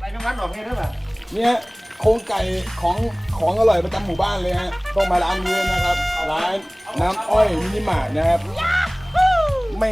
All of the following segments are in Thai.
ไปน้ำมันออกให้ด้วยป่ะเนี่ยโครงไก่ของของอร่อยประจำหมู่บ้านเลยฮะต้องมาร้านนี้นะครับ ร้านน้ำอ้อยมินิมาร์ทนะครับไม่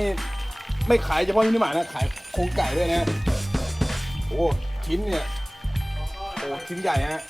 ไม่ขายเฉพาะมินิมาร์ทนะขายโครงไก่ด้วยนะโอ้ชิ้นเนี่ยโอ้ชิ้นใหญ่ฮะ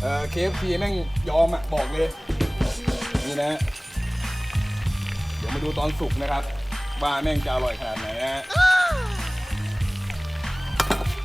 เอ่อเคฟซีแม่งยอมอะบอกเลยนี่นะเดี๋ยวมาดูตอนสุกนะครับว่าแม่งจะอร่อยขนาดไหนนะฮะ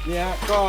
เนี่ยก็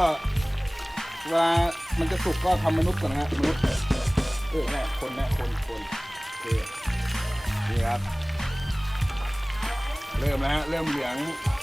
เวลามันจะสุกก็ทำมนุษย์ก่อนนะฮะมนุษย์เออแน่คนแน่คนคนโอเคนี่ครับ เริ่มแล้วฮะเริ่มเหลือง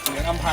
เหลืองอัมไพ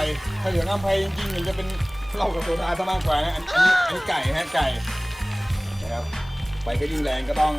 ถ้าเหลืองอัมไพจริงๆมันจะเป็นเหล้ากับโซดาซะมากกว่านะอันอันนี้อันนี้ไก่ฮะไก่นะครับไฟก็ยิ่งแรงก็ต้อง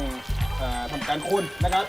อ่อทำการคุ้นนะครับ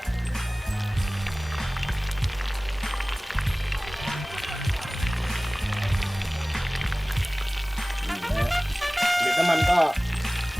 น้ำมันก็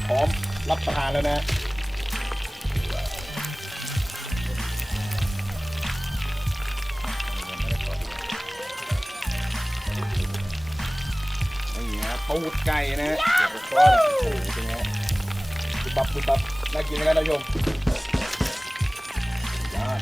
พร้อมรับประทานแล้วนะนี่ฮะปูดไก่นะฮะเดี๋ยวก็โอ้โหเป็นไงบุบบับบุบบับน่ากินไหมครับท่านผู้ชมยอด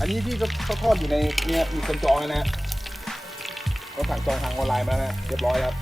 อันนี้พี่ก็ทอดอยู่ในเนี่ยมีคนจองแล้วนะ ฮะเขาสั่งจองทางออนไลน์มาแล้วนะเรียบร้อยครับ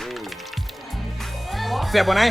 นี่เสียบกว่าไหน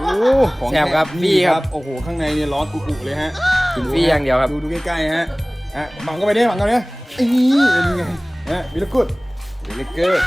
โอ้ของแซ่บครับนี่พี่ครับ โอ้โหข้างในเนี่ยร้อนอุๆเลยฮะกินฟรีอย่างเดียวครับ ดูดูใกล้ๆฮะฮะบังก็ไปดิบังก็ไปดิอีเป็นไงฮะวิลกุดวิลเกอร์